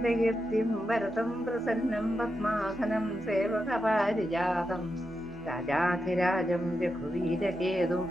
ഗോവിന്ദകീർത്തിം വരതം പ്രസന്നം പത്മാസനം സേവകപാരിജാതം. രാജാധിരാജം രഘുവീരകേതും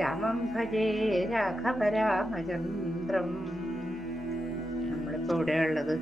രാമം ഭജേ രാഘവരാമചന്ദ്രം. നമ്മളിപ്പോ ഇവിടെയുള്ളത്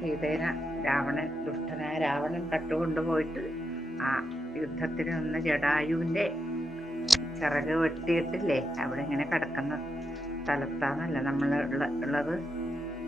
സീതേന രാവണൻ ദുഷ്ടനായ രാവണൻ കട്ടുകൊണ്ടുപോയിട്ട് ആ യുദ്ധത്തിന് നിന്ന ജടായുവിന്റെ ചിറക് വെട്ടിയിട്ടില്ലേ? അവിടെ ഇങ്ങനെ കിടക്കുന്ന സ്ഥലത്താന്നല്ല നമ്മൾ ഉള്ളത്.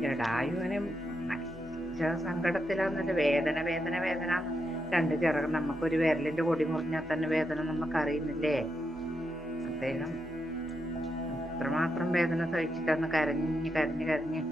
ജടായുവിന് മനുഷ്യ സങ്കടത്തിലാന്നിട്ട് വേദന വേദന വേദന. രണ്ട് ചിറക് നമുക്കൊരു വിരലിന്റെ കൊടി മുറിഞ്ഞാൽ തന്നെ വേദന നമുക്ക് അറിയുന്നില്ലേ അദ്ദേഹം അത്രമാത്രം വേദന സഹിച്ചിട്ടന്ന് കരഞ്ഞ് കരഞ്ഞ് കരഞ്ഞ്.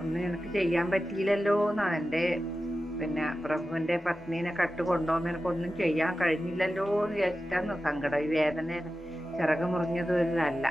ഒന്നും എനിക്ക് ചെയ്യാൻ പറ്റിയില്ലല്ലോ എന്നാ എന്റെ പിന്നെ പ്രഭുവിന്റെ പത്നീനെ കട്ട് കൊണ്ടുപോകുന്ന എനിക്കൊന്നും ചെയ്യാൻ കഴിഞ്ഞില്ലല്ലോ എന്ന് വിചാരിച്ചിട്ടാണ് സങ്കടം. ഈ വേദന ചിറക് മുറിഞ്ഞതല്ല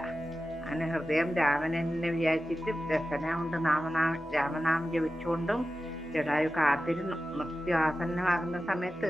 അങ്ങനെ ഹൃദയം രാമനെന്നെ വിചാരിച്ചിട്ട് രസന കൊണ്ട് നാമനാമ രാമനാമം ജപിച്ചുകൊണ്ടും ജടായു കാത്തിരുന്നു. മൃത്യു ആസന്നമാകുന്ന സമയത്ത്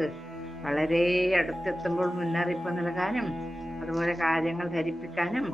വളരെ അടുത്തെത്തുമ്പോൾ മുന്നറിയിപ്പ് നൽകാനും അതുപോലെ കാര്യങ്ങൾ ധരിപ്പിക്കാനും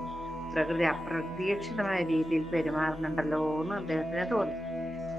പ്രകൃതി അപ്രതീക്ഷിതമായ രീതിയിൽ പെരുമാറുന്നുണ്ടല്ലോ എന്ന് അദ്ദേഹത്തിന് തോന്നി.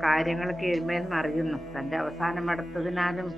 കാര്യങ്ങൾ കീഴ്മേൽ മറിയുന്നു. തന്റെ അവസാനം അടുത്തതിനാലും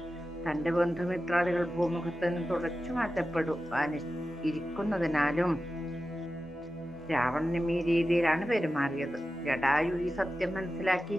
തന്റെ ബന്ധുമിത്രാദികൾ ഭൂമുഖത്ത് നിന്ന് തുടച്ചു മാറ്റപ്പെടും ഇരിക്കുന്നതിനാലും രാവണനും ഈ രീതിയിലാണ് പെരുമാറിയത്. ജടായു ഈ സത്യം മനസ്സിലാക്കി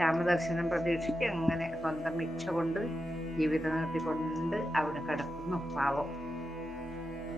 രാമദർശനം പ്രതീക്ഷിച്ച് അങ്ങനെ സ്വന്തം ഇച്ഛ കൊണ്ട് ജീവിതം നടത്തിക്കൊണ്ട് അവിടെ കിടക്കുന്നു. പാവം.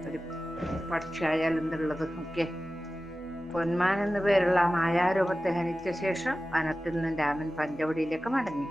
ഒരു പക്ഷിയായാൽ എന്തുള്ളത് ഒക്കെ പൊന്മാൻ എന്നു പേരുള്ള മായാരൂപത്തെ ഹനിച്ച ശേഷം വനത്തിൽ നിന്ന് രാമൻ പഞ്ചവടിയിലേക്ക് മടങ്ങി.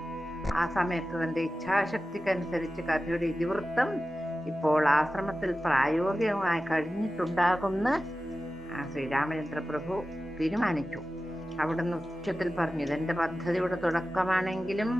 ആ സമയത്ത് തന്റെ ഇച്ഛാശക്തിക്കനുസരിച്ച് കഥയുടെ ഇതിവൃത്തം ഇപ്പോൾ ആശ്രമത്തിൽ പ്രായോഗികമായി കഴിഞ്ഞിട്ടുണ്ടാകുന്ന ആ ശ്രീരാമചന്ദ്ര പ്രഭു തീരുമാനിച്ചു. അവിടുന്ന് ഉച്ചത്തിൽ പറഞ്ഞു ഇതെന്റെ പദ്ധതിയുടെ തുടക്കമാണെങ്കിലും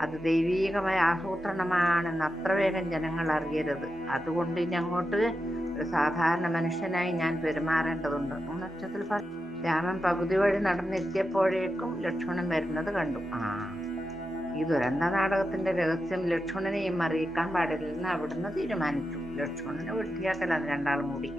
അത് ദൈവീകമായ ആസൂത്രണമാണെന്ന് അത്ര വേഗം ജനങ്ങൾ അറിയരുത്. അതുകൊണ്ട് ഇനി അങ്ങോട്ട് ഒരു സാധാരണ മനുഷ്യനായി ഞാൻ പെരുമാറേണ്ടതുണ്ട്. ഉച്ചത്തിൽ പറഞ്ഞു രാമൻ പകുതി വഴി നടന്നെത്തിയപ്പോഴേക്കും ലക്ഷ്മണൻ വരുന്നത് കണ്ടു. ആ ഈ ദുരന്ത നാടകത്തിന്റെ രഹസ്യം ലക്ഷ്മണനെയും അറിയിക്കാൻ പാടില്ലെന്ന് അവിടുന്ന് തീരുമാനിച്ചു. ലക്ഷ്മണനെ വെട്ടിയാക്കലാണ് രണ്ടാളും കൂടി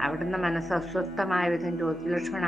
അവിടുന്ന് മനസ്സ് അസ്വസ്ഥമായ വിധം ചോദിച്ചു ലക്ഷ്മണ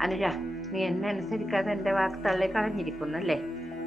അനുജ നീ എന്നെ അനുസരിക്കാതെ എന്റെ വാക്ക് തള്ളിക്കളഞ്ഞിരിക്കുന്നല്ലേ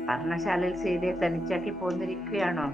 പർണശാലയിൽ സീതയെ തനിച്ചാക്കി പോന്നിരിക്കുകയാണോ?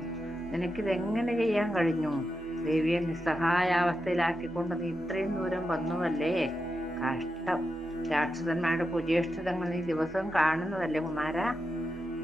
നിനക്കിത് എങ്ങനെ ചെയ്യാൻ കഴിഞ്ഞു? ദേവിയെ നിസ്സഹായാവസ്ഥയിലാക്കിക്കൊണ്ട് നീ ഇത്രയും ദൂരം വന്നുവല്ലേ? കഷ്ടം. രാക്ഷസന്മാരുടെ കുജേഷ്ഠതങ്ങൾ നീ ദിവസം കാണുന്നതല്ലേ കുമാര?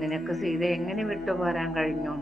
നിനക്ക് സീത എങ്ങനെ വിട്ടുപോരാൻ കഴിഞ്ഞു?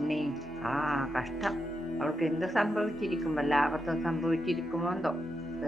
നീ ആ കഷ്ടം. അവൾക്ക് എന്ത് സംഭവിച്ചിരിക്കും വല്ല ആപത്തും സംഭവിച്ചിരിക്കുമോ എന്തോ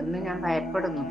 എന്ന് ഞാൻ ഭയപ്പെടുന്നു.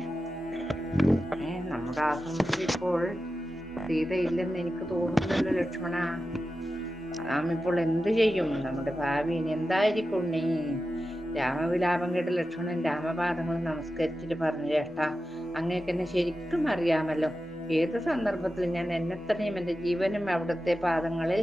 ഏ നമ്മുടെ ആശ്രമത്തിൽ ഇപ്പോൾ സീത ഇല്ലെന്ന് എനിക്ക് തോന്നുന്നല്ലോ ലക്ഷ്മണ. നാം ഇപ്പോൾ എന്ത് ചെയ്യും? നമ്മുടെ ഭാവി ഇനി എന്തായിരിക്കും ഉണ്ണി? രാമവിലാപം കേട്ട് ലക്ഷ്മണൻ രാമപാദങ്ങൾ നമസ്കരിച്ചിട്ട് പറഞ്ഞു ചേട്ടാ അങ്ങേക്ക് എന്നെ ശരിക്കും അറിയാമല്ലോ. ഏത് സന്ദർഭത്തിൽ ഞാൻ എന്നെ തന്നെയും എന്റെ ജീവനും അവിടുത്തെ പാദങ്ങളിൽ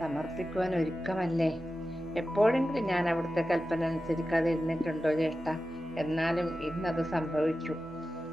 സമർപ്പിക്കുവാൻ ഒരുക്കമല്ലേ? എപ്പോഴെങ്കിലും ഞാൻ അവിടുത്തെ കൽപ്പന അനുസരിക്കാതെ ഇരുന്നിട്ടുണ്ടോ ചേട്ട? എന്നാലും ഇന്നത് സംഭവിച്ചു.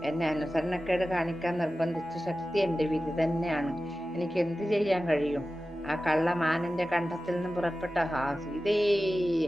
എന്നെ അനുസരണക്കേട് കാണിക്കാൻ നിർബന്ധിച്ച ശക്തി എന്റെ വിധി തന്നെയാണ്. എനിക്ക് എന്ത് ചെയ്യാൻ കഴിയും? ആ കള്ളമാനന്റെ കണ്ഠത്തിൽ നിന്ന് പുറപ്പെട്ട ഹാ സീതേ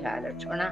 ഹാ ലക്ഷ്മണ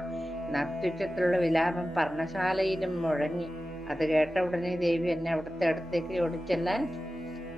നർത്തുറ്റത്തിലുള്ള വിലാപം പർണശാലയിലും മുഴങ്ങി. അത് കേട്ട ഉടനെ ദേവി എന്നെ അവിടുത്തെ അടുത്തേക്ക് ഓടിച്ചെല്ലാൻ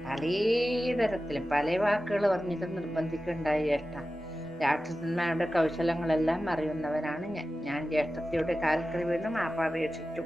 പലതരത്തിലും പല വാക്കുകൾ പറഞ്ഞിട്ട് നിർബന്ധിക്കുണ്ടായി ജ്യേഷ്ഠ രാക്ഷസന്മാരുടെ കൗശലങ്ങളെല്ലാം അറിയുന്നവനാണ് ഞാൻ. ഞാൻ ജ്യേഷ്ഠത്തിയുടെ കാൽക്കൽ വീണ് മാപ്പാപേക്ഷിച്ചു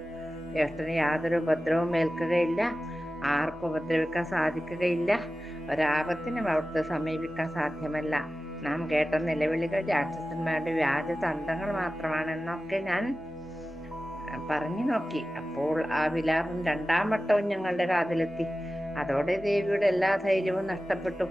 ജ്യേഷ്ഠന് യാതൊരു ഉപദ്രവവും ഏൽക്കുകയില്ല. ആർക്കും ഉപദ്രവിക്കാൻ സാധിക്കുകയില്ല. ഒരാപത്തിനും അവിടുത്തെ സമീപിക്കാൻ സാധ്യമല്ല. നാം കേട്ട നിലവിളികൾ രാക്ഷസന്മാരുടെ വ്യാജ തന്ത്രങ്ങൾ മാത്രമാണെന്നൊക്കെ ഞാൻ പറഞ്ഞു നോക്കി. അപ്പോൾ ആ വിലാപം രണ്ടാം വട്ടവും ഞങ്ങളുടെ കാതിലെത്തി. അതോടെ ദേവിയുടെ എല്ലാ ധൈര്യവും നഷ്ടപ്പെട്ടു.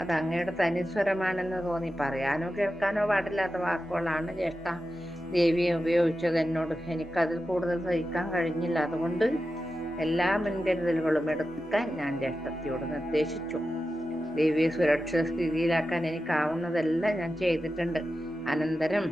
അത് അങ്ങയുടെ തനിസ്വരമാണെന്ന് തോന്നി. പറയാനോ കേൾക്കാനോ പാടില്ലാത്ത വാക്കുകളാണ് ജ്യേഷ്ഠ ദേവിയെ ഉപയോഗിച്ചത് എന്നോട്. എനിക്കതിൽ കൂടുതൽ സഹിക്കാൻ കഴിഞ്ഞില്ല. അതുകൊണ്ട് എല്ലാ മുൻകരുതലുകളും എടുക്കാൻ ഞാൻ ജ്യേഷ്ഠത്തിയോട് നിർദ്ദേശിച്ചു. ദേവിയെ സുരക്ഷിത സ്ഥിതിയിലാക്കാൻ എനിക്കാവുന്നതെല്ലാം ഞാൻ ചെയ്തിട്ടുണ്ട്. അനന്തരം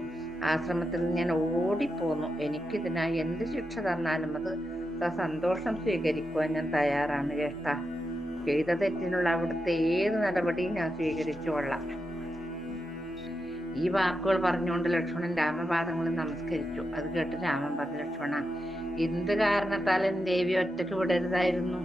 ആശ്രമത്തിൽ നിന്ന് ഞാൻ ഓടിപ്പോന്നു. എനിക്കിതിനായി എന്ത് ശിക്ഷ തന്നാലും അത് സന്തോഷം സ്വീകരിക്കുവാൻ ഞാൻ തയ്യാറാണ് ജ്യേഷ്ഠ. ചെയ്ത തെറ്റിനുള്ള അവിടുത്തെ ഏത് നടപടിയും ഞാൻ സ്വീകരിച്ചുകൊള്ളാം ഈ വാക്കുകൾ പറഞ്ഞുകൊണ്ട് ലക്ഷ്മണൻ രാമപാദങ്ങളിൽ നമസ്കരിച്ചു. അത് കേട്ട് രാമൻ പറഞ്ഞു ലക്ഷ്മണ എന്ത് കാരണത്താലും ദേവി ഒറ്റയ്ക്ക് വിടരുതായിരുന്നു.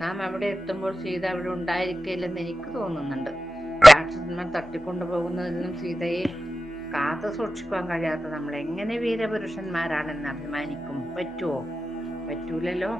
നാം അവിടെ എത്തുമ്പോൾ സീത അവിടെ ഉണ്ടായിരിക്കില്ലെന്ന് എനിക്ക് തോന്നുന്നുണ്ട്. രാക്ഷസന്മാർ തട്ടിക്കൊണ്ടുപോകുന്നതിൽ നിന്നും സീതയെ കാത്തു സൂക്ഷിക്കാൻ കഴിയാത്ത നമ്മൾ എങ്ങനെ വീരപുരുഷന്മാരാണെന്ന് അഭിമാനിക്കും? പറ്റുമോ പറ്റൂലല്ലോ.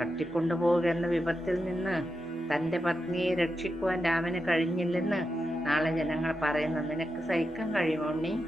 തട്ടിക്കൊണ്ടുപോവുക എന്ന വിപത്തിൽ നിന്ന് തന്റെ പത്നിയെ രക്ഷിക്കുവാൻ രാമന് കഴിഞ്ഞില്ലെന്ന് നാളെ ജനങ്ങൾ പറയുന്ന നിനക്ക് സഹിക്കാൻ കഴിയുമോ ഉണ്ണി?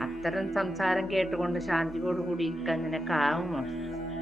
അത്തരം സംസാരം കേട്ടുകൊണ്ട് ശാന്തിയോടുകൂടി ഇരിക്കാൻ നിനക്കാവുമോ?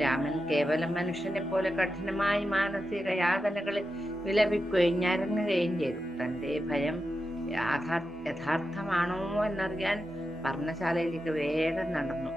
രാമൻ കേവലം മനുഷ്യനെ പോലെ കഠിനമായി മാനസിക യാതനകളിൽ വിലപിക്കുകയും ഞരങ്ങുകയും ചെയ്തു. തന്റെ ഭയം യാഥാർ യഥാർത്ഥമാണോ എന്നറിയാൻ പർണശാലയിലേക്ക് വേഗം നടന്നു.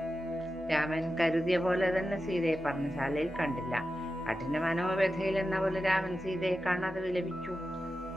രാമൻ കരുതിയ പോലെ തന്നെ സീതയെ പർണശാലയിൽ കണ്ടില്ല. കഠിന മനോവ്യഥയിൽ എന്ന പോലെ രാമൻ സീതയെ കാണാതെ വിലപിച്ചു.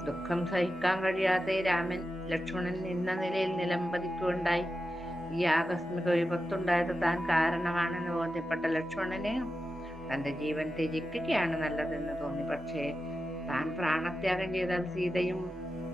ദുഃഖം സഹിക്കാൻ കഴിയാതെ രാമൻ ലക്ഷ്മണൻ നിന്ന നിലയിൽ നിലംപതിക്കുകയുണ്ടായി ഈ ആകസ്മിക വിപത്തുണ്ടായത് താൻ കാരണമാണെന്ന് ബോധ്യപ്പെട്ട ലക്ഷ്മണന് തന്റെ ജീവൻ ത്യജിക്കുകയാണ് നല്ലതെന്ന് തോന്നി. പക്ഷേ താൻ പ്രാണത്യാഗം ചെയ്താൽ സീതയും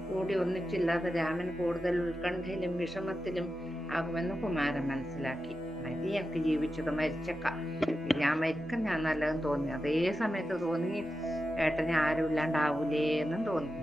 കൂടി ഒന്നിച്ചില്ലാതെ രാമൻ കൂടുതൽ ഉത്കണ്ഠയിലും വിഷമത്തിലും ആകുമെന്ന് കുമാരൻ മനസ്സിലാക്കി. എനിക്ക് ജീവിച്ചത് മരിച്ചക്ക. ഞാൻ മരിക്കാൻ ഞാൻ നല്ലതെന്ന് തോന്നി. അതേ സമയത്ത് തോന്നി ഏട്ടനെ ആരും ഇല്ലാണ്ടാവൂലേ എന്നും തോന്നി.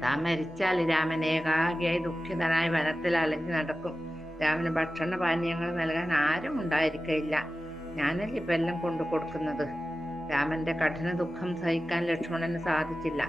താൻ മരിച്ചാൽ രാമൻ ഏകാഗിയായി ദുഃഖിതനായി വനത്തിൽ അലഞ്ഞു നടക്കും. രാമന് ഭക്ഷണ പാനീയങ്ങൾ നൽകാൻ ആരും ഉണ്ടായിരിക്കയില്ല. ഞാനല്ലേ ഇപ്പൊ എല്ലാം കൊണ്ടു കൊടുക്കുന്നത്? രാമന്റെ കഠിന ദുഃഖം സഹിക്കാൻ ലക്ഷ്മണന് സാധിച്ചില്ല.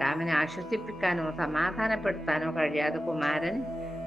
രാമനെ ആശ്വസിപ്പിക്കാനോ സമാധാനപ്പെടുത്താനോ കഴിയാതെ കുമാരൻ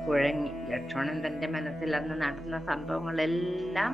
കുഴങ്ങി. ലക്ഷ്മണൻ തന്റെ മനസ്സിൽ അന്ന് നടന്ന സംഭവങ്ങളെല്ലാം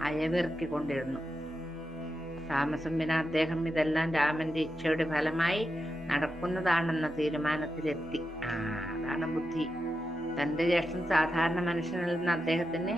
അയവിറക്കിക്കൊണ്ടിരുന്നു. പിന്നെ അദ്ദേഹം ഇതെല്ലാം രാമന്റെ ഇച്ഛയുടെ ഫലമായി നടക്കുന്നതാണെന്ന തീരുമാനത്തിലെത്തി. ആ അതാണ് ബുദ്ധി. തന്റെ ജ്യേഷ്ഠൻ സാധാരണ മനുഷ്യനിൽ നിന്ന് അദ്ദേഹത്തിന്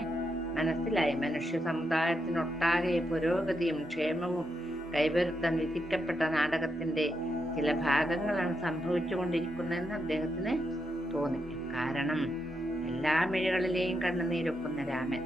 മനസ്സിലായി. മനുഷ്യ സമുദായത്തിനൊട്ടാകെ പുരോഗതിയും ക്ഷേമവും കൈവരുത്താൻ വിധിക്കപ്പെട്ട നാടകത്തിന്റെ ചില ഭാഗങ്ങളാണ് സംഭവിച്ചുകൊണ്ടിരിക്കുന്നതെന്ന് അദ്ദേഹത്തിന് തോന്നി കാരണം എല്ലാ മിഴികളിലെയും കണ്ണുനീരൊക്കുന്ന രാമൻ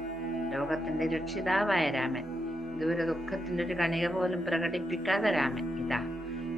ലോകത്തിന്റെ രക്ഷിതാവായ രാമൻ ഇതുവരെ ദുഃഖത്തിന്റെ ഒരു കണിക പോലും പ്രകടിപ്പിക്കാതെ രാമൻ ഇതാ.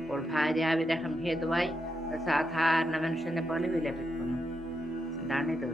ഭാര്യ ഭാര്യാവിരഹം ഹേതുവായി സാധാരണ മനുഷ്യനെ പോലെ വിലപിക്കുന്നു. എന്താണിത്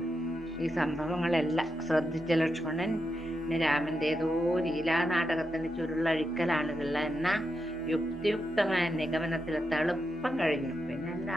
ഈ സംഭവങ്ങളെല്ലാം ശ്രദ്ധിച്ച ലക്ഷ്മണൻ രാമന്റെ ഏതോ ലീലാനാടകത്തിന്റെ ചുരുളഴിക്കലാണിതുള്ള എന്ന യുക്തിയുക്തമായ നിഗമനത്തിലെത്താൻ എളുപ്പം കഴിഞ്ഞു. പിന്നല്ല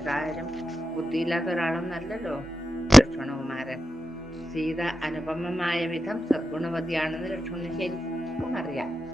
ഏതായാലും ബുദ്ധിയില്ലാത്ത ഒരാളൊന്നല്ലല്ലോ ലക്ഷ്മണകുമാരൻ. സീത അനുപമമായ വിധം സദ്ഗുണവതിയാണെന്ന് ലക്ഷ്മണന് ശരിക്കും അറിയാം.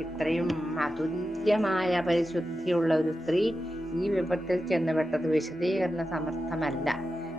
ഇത്രയും അതുല്യമായ പരിശുദ്ധിയുള്ള ഒരു സ്ത്രീ ഈ വിപത്തിൽ ചെന്നുപെട്ടത് വിശദീകരണ സമർത്ഥമല്ല.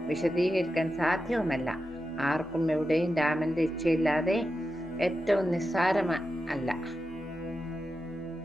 വിശദീകരിക്കാൻ സാധ്യവുമല്ല. ആർക്കും എവിടെയും രാമന്റെ ഇച്ഛയില്ലാതെ ഏറ്റവും നിസ്സാരമ അല്ല.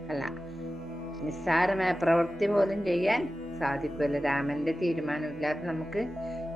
അല്ല. നിസ്സാരമായ പ്രവൃത്തി പോലും ചെയ്യാൻ സാധിക്കില്ല രാമന്റെ തീരുമാനമില്ലാതെ നമുക്ക്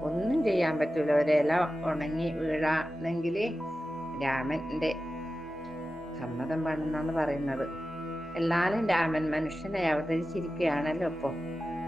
ഒന്നും ചെയ്യാൻ പറ്റൂല. ഒരില ഉണങ്ങി വീഴാണെങ്കിൽ രാമന്റെ സമ്മതം വേണമെന്നാണ് പറയുന്നത്. എല്ലാരും രാമൻ മനുഷ്യനെ അവതരിച്ചിരിക്കുകയാണല്ലോ ഇപ്പൊ.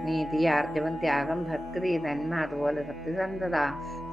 നീതി ആർജവം ത്യാഗം ഭക്തി നന്മ അതുപോലെ സത്യസന്ധത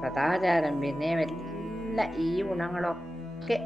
സദാചാരം പിന്നെ എല്ലാ ഈ ഗുണങ്ങളൊക്കെ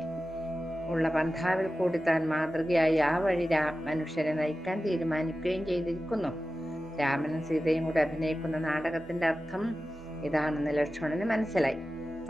ഉള്ള പന്ഥാവിൽ കൂടി താൻ മാതൃകയായി ആ വഴി രാ മനുഷ്യരെ നയിക്കാൻ തീരുമാനിക്കുകയും ചെയ്തിരിക്കുന്നു. രാമനും സീതയും കൂടെ അഭിനയിക്കുന്ന നാടകത്തിന്റെ അർത്ഥം ഇതാണെന്ന് ലക്ഷ്മണന് മനസ്സിലായി.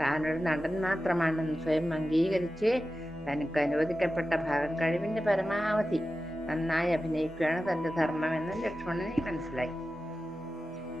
താനൊരു നടൻ മാത്രമാണെന്ന് സ്വയം അംഗീകരിച്ച് തനിക്ക് അനുവദിക്കപ്പെട്ട ഭാഗം കഴിവിന്റെ പരമാവധി നന്നായി അഭിനയിക്കുകയാണ് തന്റെ ധർമ്മമെന്ന് ലക്ഷ്മണന് മനസ്സിലായി.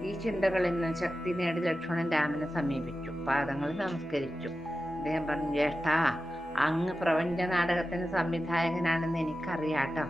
ഈ ചിന്തകളിൽ നിന്ന് ശക്തി നേടി ലക്ഷ്മണൻ രാമനെ സമീപിച്ചു. പാദങ്ങൾ നമസ്കരിച്ചു അദ്ദേഹം പറഞ്ഞു ജ്യേഷ്ഠ അങ്ങ് പ്രപഞ്ച നാടകത്തിന് സംവിധായകനാണെന്ന് എനിക്കറിയാട്ടോ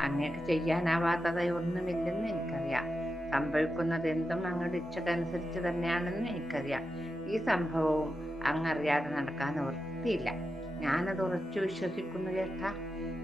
അങ്ങേക്ക് ചെയ്യാനാവാത്തത് ഒന്നുമില്ലെന്ന് എനിക്കറിയാം. സംഭവിക്കുന്നത് എന്തും അങ്ങയുടെ ഇച്ഛക്കനുസരിച്ച് തന്നെയാണെന്ന് എനിക്കറിയാം. ഈ സംഭവവും അങ്ങറിയാതെ നടക്കാൻ വൃത്തിയില്ല ഞാനത് ഉറച്ചു വിശ്വസിക്കുന്നു ചേട്ടാ.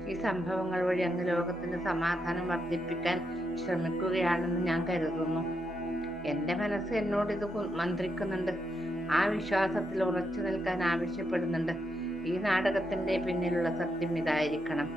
ഈ സംഭവങ്ങൾ വഴി അങ്ങ് ലോകത്തിന്റെ സമാധാനം വർദ്ധിപ്പിക്കാൻ ശ്രമിക്കുകയാണെന്ന് ഞാൻ കരുതുന്നു. എന്റെ മനസ്സ് എന്നോട് ഇത് മന്ത്രിക്കുന്നുണ്ട്. ആ വിശ്വാസത്തിൽ ഉറച്ചു നിൽക്കാൻ ആവശ്യപ്പെടുന്നുണ്ട്. ഈ നാടകത്തിന്റെ പിന്നിലുള്ള സത്യം ഇതായിരിക്കണം.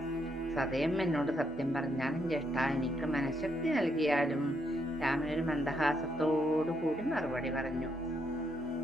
സദയം എന്നോട് സത്യം പറഞ്ഞാലും ജ്യേഷ്ഠ എനിക്ക് മനഃശക്തി നൽകിയാലും രാമനൊരു മന്ദഹാസത്തോടു കൂടി മറുപടി പറഞ്ഞു.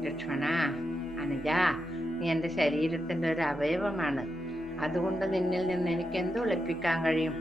ലക്ഷ്മണ അനുജ നീ എന്റെ ശരീരത്തിന്റെ ഒരു അവയവമാണ്. അതുകൊണ്ട് നിന്നിൽ നിന്ന് എനിക്ക് എന്ത് ഒളിപ്പിക്കാൻ കഴിയും?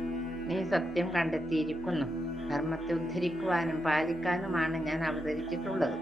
നീ സത്യം കണ്ടെത്തിയിരിക്കുന്നു. ധർമ്മത്തെ ഉദ്ധരിക്കുവാനും പാലിക്കാനുമാണ് ഞാൻ അവതരിച്ചിട്ടുള്ളത്.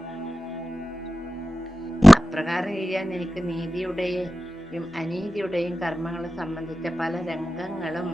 അപ്രകാരം ചെയ്യാൻ എനിക്ക് നീതിയുടെയും അനീതിയുടെയും കർമ്മങ്ങളെ സംബന്ധിച്ച പല രംഗങ്ങളും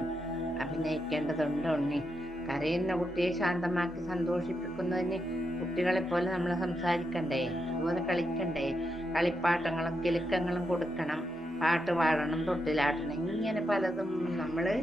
അഭിനയിക്കേണ്ടതുണ്ട് ഉണ്ണി. കരയുന്ന കുട്ടിയെ ശാന്തമാക്കി സന്തോഷിപ്പിക്കുന്നതിന് കുട്ടികളെ പോലെ നമ്മൾ സംസാരിക്കണ്ടേ? അതുപോലെ കളിക്കണ്ടേ? കളിപ്പാട്ടങ്ങളും കിലുക്കങ്ങളും കൊടുക്കണം. പാട്ട് പാടണം തൊട്ടിലാട്ടണം. ഇങ്ങനെ പലതും നമ്മൾ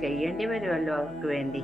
ചെയ്യേണ്ടി വരുമല്ലോ അവർക്ക് വേണ്ടി.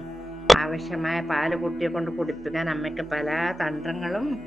ആവശ്യമായ പാൽ കുട്ടിയെ കൊണ്ട് കുടിപ്പിക്കാൻ അമ്മയ്ക്ക് പല തന്ത്രങ്ങളും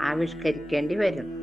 ആവിഷ്കരിക്കേണ്ടി വരും.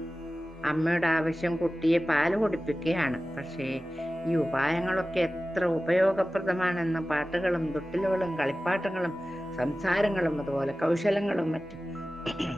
അമ്മയുടെ ആവശ്യം കുട്ടിയെ പാൽ കുടിപ്പിക്കുകയാണ്. പക്ഷേ ഈ ഉപായങ്ങളൊക്കെ എത്ര ഉപയോഗപ്രദമാണെന്ന് പാട്ടുകളും തൊട്ടിലുകളും കളിപ്പാട്ടങ്ങളും സംസാരങ്ങളും അതുപോലെ കൗശലങ്ങളും മറ്റും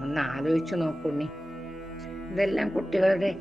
ഒന്ന് ആലോചിച്ചു നോക്കുണ്ണി ഇതെല്ലാം കുട്ടികളുടെ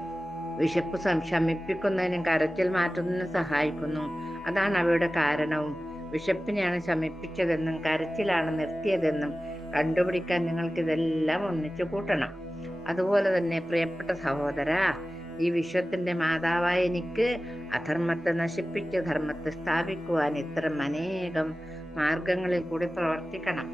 വിശപ്പ് ശമിപ്പിക്കുന്നതിനും കരച്ചിൽ മാറ്റുന്നതിനും സഹായിക്കുന്നു. അതാണ് അവയുടെ കാരണവും. വിശപ്പിനെയാണ് ശമിപ്പിച്ചതെന്നും കരച്ചിലാണ് നിർത്തിയതെന്നും കണ്ടുപിടിക്കാൻ നിങ്ങൾക്ക് ഇതെല്ലാം ഒന്നിച്ചു കൂട്ടണം. അതുപോലെ തന്നെ പ്രിയപ്പെട്ട സഹോദര ഈ വിശ്വത്തിന്റെ മാതാവായ എനിക്ക് അധർമ്മത്തെ നശിപ്പിച്ച് ധർമ്മത്തെ സ്ഥാപിക്കുവാൻ ഇത്തരം അനേകം മാർഗങ്ങളിൽ കൂടി പ്രവർത്തിക്കണം.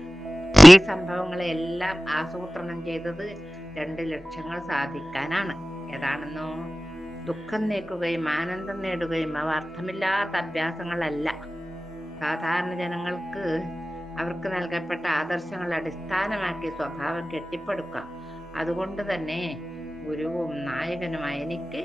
ഈ സംഭവങ്ങളെല്ലാം ആസൂത്രണം ചെയ്തത് രണ്ട് ലക്ഷ്യങ്ങൾ സാധിക്കാനാണ്. ഏതാണെന്നോ? ദുഃഖം നീക്കുകയും ആനന്ദം നേടുകയും അവ അർത്ഥമില്ലാത്ത അഭ്യാസങ്ങളല്ല. സാധാരണ ജനങ്ങൾക്ക് അവർക്ക് നൽകപ്പെട്ട ആദർശങ്ങൾ അടിസ്ഥാനമാക്കി സ്വഭാവം കെട്ടിപ്പടുക്കുക അതുകൊണ്ട് തന്നെ ഗുരുവും നായകനുമായ എനിക്ക്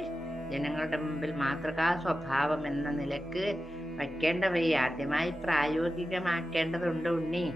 ജനങ്ങളുടെ മുമ്പിൽ മാതൃകാ സ്വഭാവം എന്ന നിലയ്ക്ക് വയ്ക്കേണ്ടവയെ ആദ്യമായി പ്രായോഗികമാക്കേണ്ടതുണ്ട് ഉണ്ണി.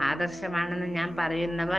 ആദർശമാണെന്ന് ഞാൻ പറയുന്നവ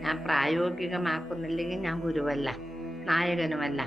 ഞാൻ പ്രായോഗികമാക്കുന്നില്ലെങ്കിൽ ഞാൻ ഗുരുവല്ല നായകനുമല്ല.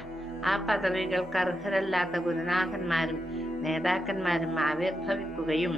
ആ പദവികൾക്ക് അർഹരല്ലാത്ത ഗുരുനാഥന്മാരും നേതാക്കന്മാരും ആവിർഭവിക്കുകയും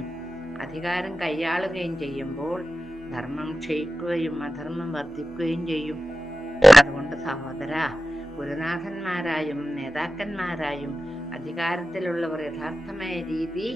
അധികാരം കൈയാളുകയും ചെയ്യുമ്പോൾ ധർമ്മം ക്ഷയിക്കുകയും അധർമ്മം വർദ്ധിക്കുകയും ചെയ്യും. അതുകൊണ്ട് സഹോദര ഗുരുനാഥന്മാരായും നേതാക്കന്മാരായും അധികാരത്തിലുള്ളവർ യഥാർത്ഥമായ രീതി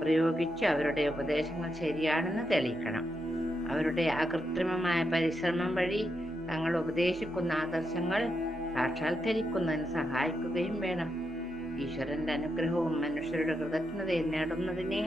പ്രയോഗിച്ച് അവരുടെ ഉപദേശങ്ങൾ ശരിയാണെന്ന് തെളിയിക്കണം. അവരുടെ അകൃത്രിമമായ പരിശ്രമം വഴി തങ്ങൾ ഉപദേശിക്കുന്ന ആദർശങ്ങൾ സാക്ഷാത്കരിക്കുന്നതിന് സഹായിക്കുകയും വേണം. ഈശ്വരന്റെ അനുഗ്രഹവും മനുഷ്യരുടെ കൃതജ്ഞതയും നേടുന്നതിന്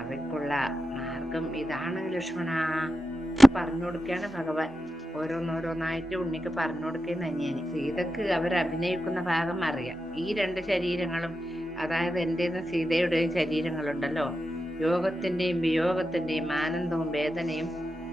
അവയ്ക്കുള്ള മാർഗം ഇതാണ് ലക്ഷ്മണ. പറഞ്ഞു കൊടുക്കുകയാണ് ഭഗവാൻ. ഓരോന്നോരോന്നായിട്ട് ഉണ്ണിക്ക് പറഞ്ഞു കൊടുക്കുന്ന തന്നെയാണ്. സീതക്ക് അവർ അഭിനയിക്കുന്ന ഭാഗം അറിയാം. ഈ രണ്ട് ശരീരങ്ങളും അതായത് എന്റെയും സീതയുടെയും ശരീരങ്ങളുണ്ടല്ലോ. യോഗത്തിന്റെയും വിയോഗത്തിന്റെയും ആനന്ദവും വേദനയും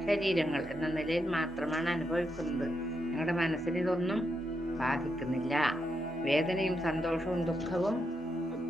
ശരീരങ്ങൾ എന്ന നിലയിൽ മാത്രമാണ് അനുഭവിക്കുന്നത്. ഞങ്ങളുടെ മനസ്സിന് ഇതൊന്നും ബാധിക്കുന്നില്ല. വേദനയും സന്തോഷവും ദുഃഖവും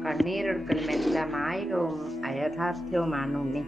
കണ്ണീരൊടുക്കലും എല്ലാം മായികവും അയഥാർത്ഥ്യവുമാണ് ഉണ്ണി.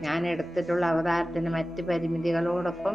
ഞാൻ എടുത്തിട്ടുള്ള അവതാരത്തിന് മറ്റ് പരിമിതികളോടൊപ്പം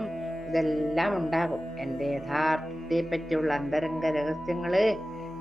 ഇതെല്ലാം ഉണ്ടാകും. എന്റെ യഥാർത്ഥത്തെ പറ്റിയുള്ള അന്തരംഗ രഹസ്യങ്ങൾ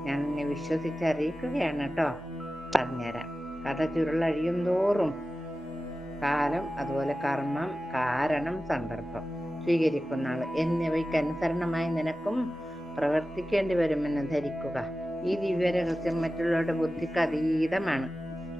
ഞാൻ നിന്നെ വിശ്വസിച്ചറിയിക്കുകയാണ് കേട്ടോ. പറഞ്ഞുതരാം. കഥ ചുരുളഴിയും തോറും. കാലം അതുപോലെ കർമ്മം കാരണം സന്ദർഭം. സ്വീകരിക്കുന്ന ആൾ എന്നിവയ്ക്ക് അനുസരണമായി നിനക്കും പ്രവർത്തിക്കേണ്ടി വരുമെന്ന് ധരിക്കുക. ഈ ദിവ്യ രഹസ്യം മറ്റുള്ളവരുടെ ബുദ്ധിക്ക് അതീതമാണ്.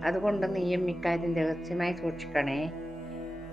അതുകൊണ്ട് നീയും ഇക്കാര്യം രഹസ്യമായി സൂക്ഷിക്കണേ.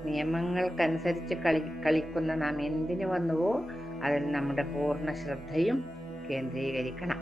നിയമങ്ങൾക്കനുസരിച്ച് കളി കളിക്കുന്ന നാം എന്തിനു വന്നുവോ അതിൽ നമ്മുടെ പൂർണ ശ്രദ്ധയും കേന്ദ്രീകരിക്കണം.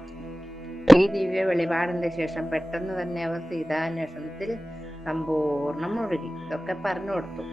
ഈ ദിവ്യ വെളിപാടിന്റെ ശേഷം പെട്ടെന്ന് തന്നെ അവർ സീതാന്വേഷണത്തിൽ സമ്പൂർണം മുഴുകി ഇതൊക്കെ പറഞ്ഞു കൊടുത്തു.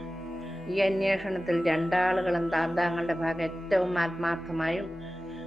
ഈ അന്വേഷണത്തിൽ രണ്ടാളുകളും താന്താങ്ങളുടെ ഭാഗം ഏറ്റവും ആത്മാർത്ഥമായും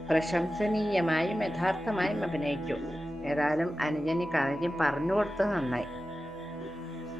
പ്രശംസനീയമായും യഥാർത്ഥമായും അഭിനയിച്ചു. ഏതായാലും അനുജന് കാര്യം പറഞ്ഞു കൊടുത്തത് നന്നായി.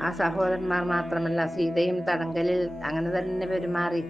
ആ സഹോദരന്മാർ മാത്രമല്ല സീതയും തടങ്കലിൽ അങ്ങനെ തന്നെ പെരുമാറി.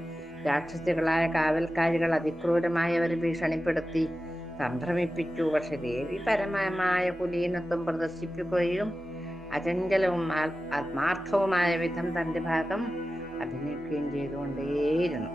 രാക്ഷസികളായ കാവൽക്കാരികൾ അതിക്രൂരമായി അവരെ ഭീഷണിപ്പെടുത്തി സംഭ്രമിപ്പിച്ചു. പക്ഷെ ദേവി പരമമായ കുലീനത്വം പ്രദർശിപ്പിക്കുകയും അചഞ്ചലവും ആത്മാർത്ഥവുമായ വിധം തന്റെ ഭാഗം അഭിനയിക്കുകയും ചെയ്തുകൊണ്ടേയിരുന്നു.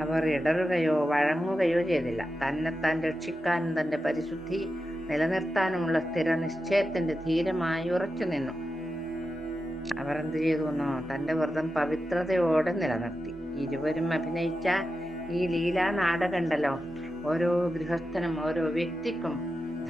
അവർ ഇടറുകയോ വഴങ്ങുകയോ ചെയ്തില്ല. തന്നെ താൻ രക്ഷിക്കാനും തന്റെ പരിശുദ്ധി നിലനിർത്താനുമുള്ള സ്ഥിര നിശ്ചയത്തിന്റെ ധീരമായി ഉറച്ചു നിന്നു അവർ എന്ത് ചെയ്തു എന്നോ തന്റെ വ്രതം പവിത്രതയോടെ നിലനിർത്തി. ഇരുവരും അഭിനയിച്ച ഈ ലീലാ നാടകമുണ്ടല്ലോ ഓരോ ഗൃഹസ്ഥനും ഓരോ വ്യക്തിക്കും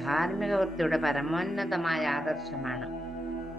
ധാർമ്മിക വൃത്തിയുടെ പരമോന്നതമായ ആദർശമാണ്.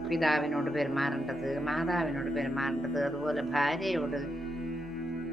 പിതാവിനോട് പെരുമാറേണ്ടത് മാതാവിനോട് പെരുമാറേണ്ടത് അതുപോലെ ഭാര്യയോട്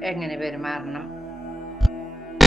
എങ്ങനെ പെരുമാറണം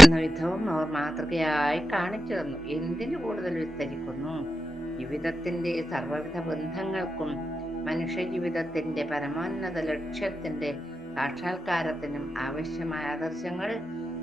എന്ന വിധവും അവർ മാതൃകയായി കാണിച്ചു തന്നു. എന്തിനു കൂടുതൽ വിസ്തരിക്കുന്നു? ജീവിതത്തിന്റെ സർവവിധ ബന്ധങ്ങൾക്കും മനുഷ്യ ജീവിതത്തിന്റെ പരമോന്നത ലക്ഷ്യത്തിന്റെ സാക്ഷാത്കാരത്തിനും ആവശ്യമായ ആദർശങ്ങൾ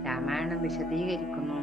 രാമായണം വിശദീകരിക്കുന്നു.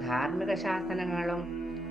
ധാർമ്മിക ശാസനങ്ങളും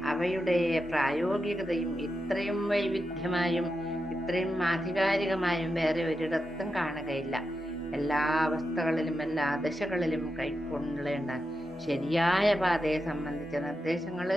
അവയുടെ പ്രായോഗികതയും ഇത്രയും വൈവിധ്യമായും ഇത്രയും ആധികാരികമായും വേറെ ഒരിടത്തും കാണുകയില്ല. എല്ലാ അവസ്ഥകളിലും എല്ലാ ദശകളിലും കൈക്കൊള്ളേണ്ട ശരിയായ പാതയെ സംബന്ധിച്ച നിർദ്ദേശങ്ങൾ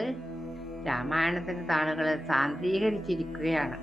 രാമായണത്തിന്റെ താളുകളെ സാന്ദ്രീകരിച്ചിരിക്കുകയാണ്.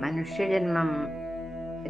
മനുഷ്യജന്മം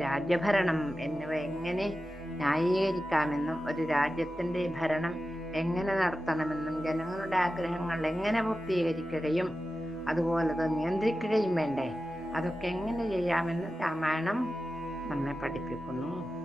രാജ്യഭരണം എന്നിവ എങ്ങനെ ന്യായീകരിക്കാമെന്നും ഒരു രാജ്യത്തിന്റെ ഭരണം എങ്ങനെ നടത്തണമെന്നും ജനങ്ങളുടെ ആഗ്രഹങ്ങൾ എങ്ങനെ പൂർത്തീകരിക്കുകയും അതുപോലെ അത് നിയന്ത്രിക്കുകയും വേണ്ടേ? അതൊക്കെ എങ്ങനെ ചെയ്യാമെന്ന് രാമായണം നമ്മെ പഠിപ്പിക്കുന്നു.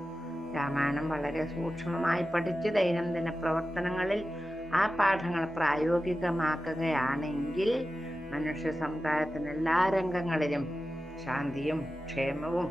രാമായണം വളരെ സൂക്ഷ്മമായി പഠിച്ച് ദൈനംദിന പ്രവർത്തനങ്ങളിൽ ആ പാഠങ്ങൾ പ്രായോഗികമാക്കുകയാണെങ്കിൽ മനുഷ്യ സമുദായത്തിന് എല്ലാ രംഗങ്ങളിലും ശാന്തിയും ക്ഷേമവും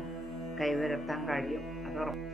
കൈവരുത്താൻ കഴിയും.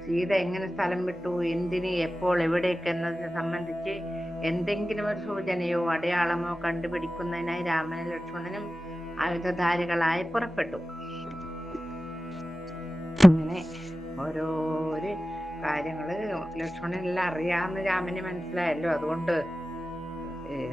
സീത എങ്ങനെ സ്ഥലം വിട്ടു? എന്തിന്? എപ്പോൾ? എവിടേക്ക്? എന്നതിനെ സംബന്ധിച്ച് എന്തെങ്കിലും ഒരു സൂചനയോ അടയാളമോ കണ്ടുപിടിക്കുന്നതിനായി രാമനും ലക്ഷ്മണനും ആയുധധാരികളായി പുറപ്പെട്ടു. അങ്ങനെ ഓരോരോ കാര്യങ്ങൾ ലക്ഷ്മണനെല്ലാം അറിയാമെന്ന് രാമന് മനസ്സിലായല്ലോ. അതുകൊണ്ട്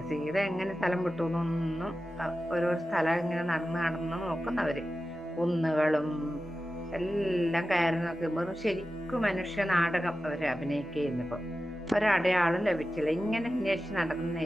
സീത എങ്ങനെ സ്ഥലം വിട്ടു എന്നൊന്നും ഓരോ സ്ഥലം ഇങ്ങനെ നടന്നു നടന്ന് നോക്കുന്നവര്. കുന്നുകളും എല്ലാം കയറി നോക്കുമ്പോൾ ശരിക്കും മനുഷ്യ നാടകം അവർ അഭിനയിക്കുന്നപ്പോ ഒരടയാളം ലഭിച്ചില്ല. ഇങ്ങനെ അന്വേഷിച്ച് നടന്ന്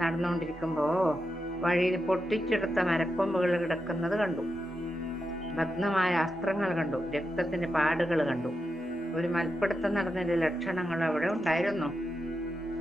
നടന്നുകൊണ്ടിരിക്കുമ്പോ വഴിയിൽ പൊട്ടിച്ചെടുത്ത മരക്കൊമ്പുകൾ കിടക്കുന്നത് കണ്ടു. ഭഗ്നമായ അസ്ത്രങ്ങൾ കണ്ടു. രക്തത്തിന്റെ പാടുകൾ കണ്ടു. ഒരു മൽപ്പിടുത്തം നടന്നതിന്റെ ലക്ഷണങ്ങൾ അവിടെ ഉണ്ടായിരുന്നു.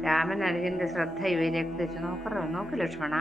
രാമൻ അനുജന്റെ ശ്രദ്ധ ഇവയിലേക്ക് തിരിച്ചു നോക്കറോ? നോക്ക് ലക്ഷ്മണ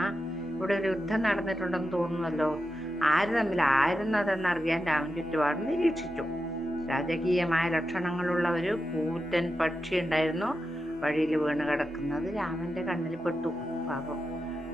ഇവിടെ ഒരു യുദ്ധം നടന്നിട്ടുണ്ടെന്ന് തോന്നുന്നല്ലോ. ആര് തമ്മിൽ ആയിരുന്നതെന്ന് അറിയാൻ രാമൻ ചുറ്റുപാടും നിരീക്ഷിച്ചു. രാജകീയമായ ലക്ഷണങ്ങളുള്ള ഒരു കൂറ്റൻ പക്ഷി ഉണ്ടായിരുന്നു. വഴിയിൽ വീണ് കിടക്കുന്നത് രാമന്റെ കണ്ണിൽ പെട്ടു. പാപം.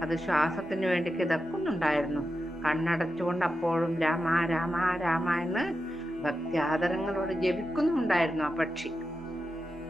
അത് ശ്വാസത്തിന് വേണ്ടി കിതക്കുന്നുണ്ടായിരുന്നു. കണ്ണടച്ചുകൊണ്ട് അപ്പോഴും രാമ രാമ രാമ എന്ന് ഭക്തി ആദരങ്ങളോട് ജപിക്കുന്നുണ്ടായിരുന്നു ആ പക്ഷി.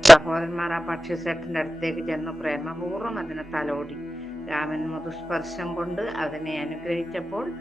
സഹോദരന്മാർ ആ പക്ഷി സെട്ടിന്റെ അടുത്തേക്ക് ചെന്ന് പ്രേമപൂർവം അതിനെ തലോടി. രാമൻ മധുസ്പർശം കൊണ്ട് അതിനെ അനുഗ്രഹിച്ചപ്പോൾ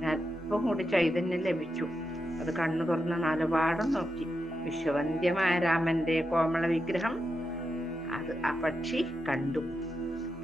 അതിന് അല്പം കൂടി ചൈതന്യം ലഭിച്ചു. അത് കണ്ണു തുറന്ന് നാലുപാടും നോക്കി. വിശ്വവന്ധ്യമായ രാമന്റെ കോമള വിഗ്രഹം അത് ആ പക്ഷി കണ്ടു.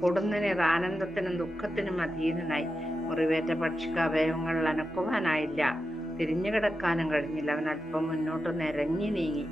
പൊടുന്നനെ അത് ആനന്ദത്തിനും ദുഃഖത്തിനും അധീനനായി മുറിവേറ്റ പക്ഷിക്ക് അവയവങ്ങൾ അനക്കുവാനായില്ല. തിരിഞ്ഞു കിടക്കാനും കഴിഞ്ഞില്ല. അവൻ അല്പം മുന്നോട്ട് നിരങ്ങി നീങ്ങി.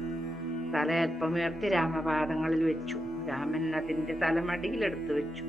തല അല്പം ഉയർത്തി രാമപാദങ്ങളിൽ വെച്ചു. രാമൻ അതിന്റെ തലമടിയിലെടുത്തു വെച്ചു.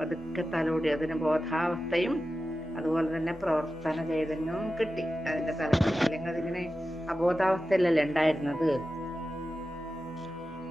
പതുക്കെ തലോടി അതിന് ബോധാവസ്ഥയും അതുപോലെ തന്നെ പ്രവർത്തന ചൈതന്യവും കിട്ടി. അതിന്റെ തലത്തിൽ അല്ലെങ്കിൽ അതിങ്ങനെ അബോധാവസ്ഥയിലല്ല ഉണ്ടായിരുന്നത്.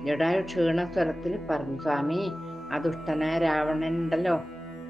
ജഡായു ക്ഷീണ സ്വരത്തിൽ പറഞ്ഞു സ്വാമി ആ ദുഷ്ടനായ രാവണനുണ്ടല്ലോ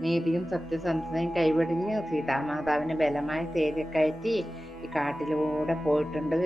നീതിയും സത്യസന്ധതയും കൈവെടിഞ്ഞ് സീതാമാതാവിനെ ബലമായി തേരി കയറ്റി ഈ കാട്ടിലൂടെ പോയിട്ടുണ്ട്.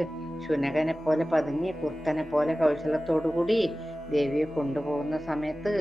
ശുനകനെ പോലെ പതുങ്ങി കുർത്തനെ പോലെ കൗശലത്തോടു കൂടി ദേവിയെ കൊണ്ടുപോകുന്ന സമയത്ത്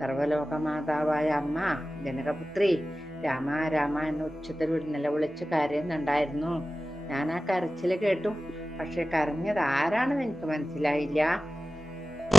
സർവലോകമാതാവായ അമ്മ ജനകപുത്രി രാമ രാമ എന്ന ഉച്ചത്തിൽ നിലവിളിച്ച് കരയുന്നുണ്ടായിരുന്നു. ഞാൻ ആ കരച്ചിൽ കേട്ടു. പക്ഷെ കരഞ്ഞത് ആരാണെന്ന് എനിക്ക് മനസ്സിലായില്ല.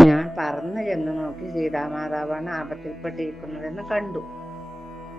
ഞാൻ പറന്നു ചെന്ന് നോക്കി സീതാമാതാവാണ് ആപത്തിൽപ്പെട്ടിരിക്കുന്നതെന്ന് കണ്ടു.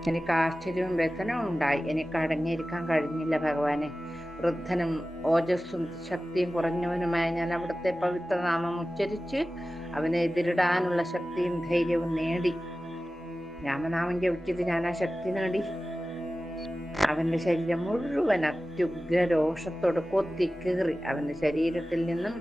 എനിക്ക് ആശ്ചര്യവും വ്യസനവും ഉണ്ടായി. എനിക്ക് അടങ്ങിയിരിക്കാൻ കഴിഞ്ഞില്ല ഭഗവാനെ. വൃദ്ധനും ഓജസ്സും ശക്തിയും കുറഞ്ഞവനുമായ ഞാൻ അവിടുത്തെ പവിത്രനാമം ഉച്ചരിച്ച് അവനെ എതിരിടാനുള്ള ശക്തിയും ധൈര്യവും നേടി. രാമനാമം ഉച്ചത്തിൽ ഞാൻ ആ ശക്തി നേടി. അവന്റെ ശരീരം മുഴുവൻ അത്യുഗ്ര രോഷത്തോട് കൊത്തി കീറി അവന്റെ ശരീരത്തിൽ നിന്നും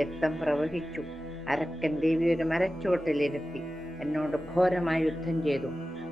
രക്തം പ്രവഹിച്ചു. അരക്കൻ ദേവി ഒരു മരച്ചോട്ടിലിരുത്തി എന്നോട് ഘോരമായി യുദ്ധം ചെയ്തു.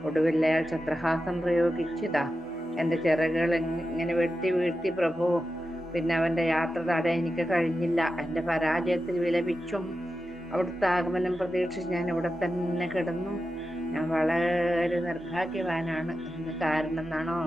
ഒടുവിൽ അയാൾ ചത്രഹാസം പ്രയോഗിച്ചതാ. എന്റെ ചിറകുകൾ ഇങ്ങ- ഇങ്ങനെ വെട്ടി വീഴ്ത്തി പ്രഭു പിന്നെ അവന്റെ യാത്ര തടയാൻ എനിക്ക് കഴിഞ്ഞില്ല. എന്റെ പരാജയത്തിൽ വിലപിച്ചും അവിടുത്തെ ആഗമനം പ്രതീക്ഷിച്ച് ഞാൻ ഇവിടെ തന്നെ കിടന്നു. ഞാൻ വളരെ നിർഭാഗ്യവാനാണ്. എന്ന് കാരണം എന്നാണോ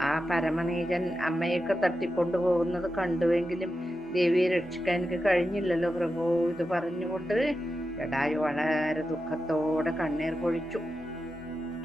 ആ പരമനീചൻ അമ്മയൊക്കെ തട്ടിക്കൊണ്ടുപോകുന്നത് കണ്ടുവെങ്കിലും ദേവിയെ രക്ഷിക്കാൻ എനിക്ക് കഴിഞ്ഞില്ലല്ലോ പ്രഭു. ഇത് പറഞ്ഞുകൊണ്ട് ജഡായു വളരെ ദുഃഖത്തോടെ കണ്ണീർ പൊഴിച്ചു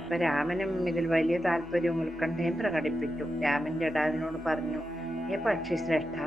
അപ്പൊ രാമനും ഇതിൽ വലിയ താല്പര്യവും ഉത്കണ്ഠയും പ്രകടിപ്പിച്ചു. രാമൻ ജടാവിനോട് പറഞ്ഞു ഏ പക്ഷി ശ്രേഷ്ഠ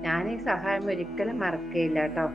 ഞാൻ ഈ സഹായം ഒരിക്കലും മറക്കയില്ല കേട്ടോ.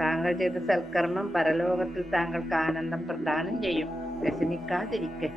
താങ്കൾ ചെയ്ത സൽക്കർമ്മം പരലോകത്തിൽ താങ്കൾക്ക് ആനന്ദം പ്രദാനം ചെയ്യും. വ്യസനിക്കാതിരിക്കെ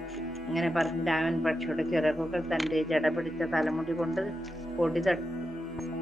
ഇങ്ങനെ പറഞ്ഞ് രാമൻ പക്ഷിയുടെ ചിറകുകൾ തന്റെ ജടപിടിച്ച തലമുടി കൊണ്ട് പൊടി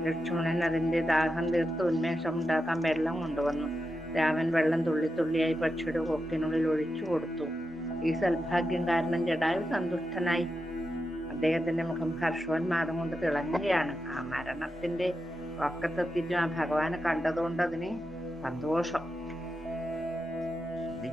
ലക്ഷ്മണൻ അതിന്റെ ദാഹം തീർത്ത് ഉന്മേഷം ഉണ്ടാക്കാൻ വെള്ളം കൊണ്ടുവന്നു. രാമൻ വെള്ളം തുള്ളി തുള്ളിയായി പക്ഷിയുടെ കൊക്കിനുള്ളിൽ ഒഴിച്ചു കൊടുത്തു. ഈ സൽഭാഗ്യം കാരണം ജഡായു സന്തുഷ്ടനായി. അദ്ദേഹത്തിന്റെ മുഖം ഹർഷോന്മാദം കൊണ്ട് തിളങ്ങുകയാണ്. ആ മരണത്തിന്റെ ഒക്കത്തെത്തിയിട്ടും ആ ഭഗവാനെ കണ്ടതുകൊണ്ട് അതിന് സന്തോഷം.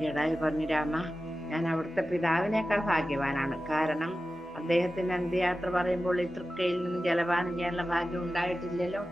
ജഡായി പറഞ്ഞു രാമ ഞാൻ അവിടുത്തെ പിതാവിനേക്കാൾ ഭാഗ്യവാനാണ്. കാരണം അദ്ദേഹത്തിന് അന്ത്യയാത്ര പറയുമ്പോൾ ഈ തൃക്കയിൽ നിന്ന് ജലപാനം ചെയ്യാനുള്ള ഭാഗ്യം ഉണ്ടായിട്ടില്ലല്ലോ.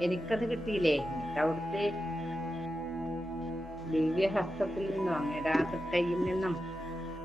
എനിക്കത് കിട്ടിയില്ലേ? അവിടുത്തെ ദിവ്യഹസ്തത്തിൽ നിന്നും അങ്ങയുടെ ആ തൃക്കയിൽ നിന്നും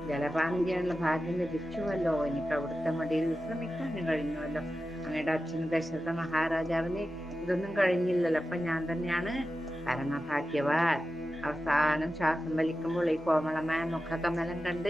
ജലപാനം ചെയ്യാനുള്ള ഭാഗ്യം ലഭിച്ചുവല്ലോ. എനിക്ക് അവിടുത്തെ മടിയിൽ വിശ്രമിക്കാനും കഴിഞ്ഞുവല്ലോ. അങ്ങയുടെ അച്ഛന് ദശരഥ മഹാരാജാവിന് ഇതൊന്നും കഴിഞ്ഞില്ലല്ലോ. അപ്പൊ ഞാൻ തന്നെയാണ് പരമഭാഗ്യവാൻ അവസാനം ശ്വാസം വലിക്കുമ്പോൾ ഈ കോമളമായ മുഖകമലം കണ്ട്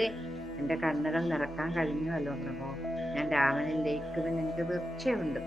എന്റെ കണ്ണുകൾ നിറക്കാൻ കഴിഞ്ഞുവല്ലോ പ്രഭു. ഞാൻ രാമനിൽ ലയിക്കുമെന്ന് എനിക്ക് തീർച്ചയുണ്ട്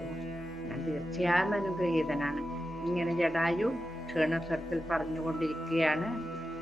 ഞാൻ തീർച്ചയായും അനുഗ്രഹീതനാണ്. ഇങ്ങനെ ജടായു ക്ഷീണസ്വരത്തിൽ പറഞ്ഞുകൊണ്ടിരിക്കുകയാണ്.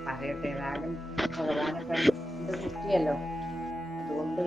പറയട്ടെ ഏതായാലും ഭഗവാനെ കണ്ട് കുട്ടിയല്ലോ. അതുകൊണ്ട്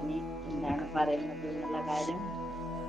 ഇനി എന്താണ് പറയുന്നത് എന്നുള്ള കാര്യം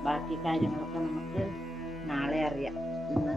ബാക്കി കാര്യങ്ങളൊക്കെ നമുക്ക് നാളെ അറിയാം. ഇന്ന്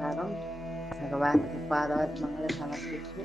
ഭാഗം ഭഗവാൻ പാദപത്മങ്ങളെ സമർപ്പിച്ചു.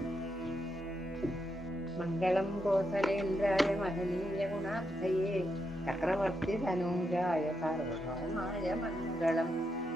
മംഗളം കോസലേന്ദ്രായ മഹനീയ ഗുണാബ്ധയേ ചക്രവർത്തി ധനൂജായ സാർവഭൗമായ മംഗളം.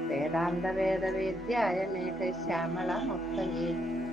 വേദാന്ത വേദവേദ്യായ മേഘശ്യാമള മുക്തയേ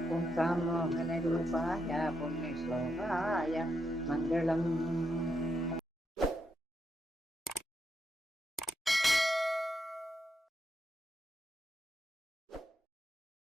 പുംസാം മോഹന രൂപായ പുണ്യശ്ലോകായ മംഗളം.